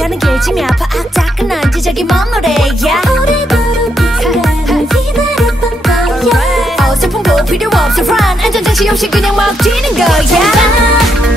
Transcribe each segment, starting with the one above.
시간은 길지며 파악다끈한 지적이 머무래 yeah. 오래도록 기다렸던 거야. 어설픈 거 필요 없어. Run. 안전장치 없이 그냥 막 뛰는 거야. yeah.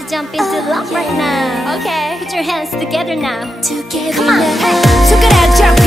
to jump into oh, love yeah. right now. Okay. Put your hands together now. Together Come on. Now. Hey.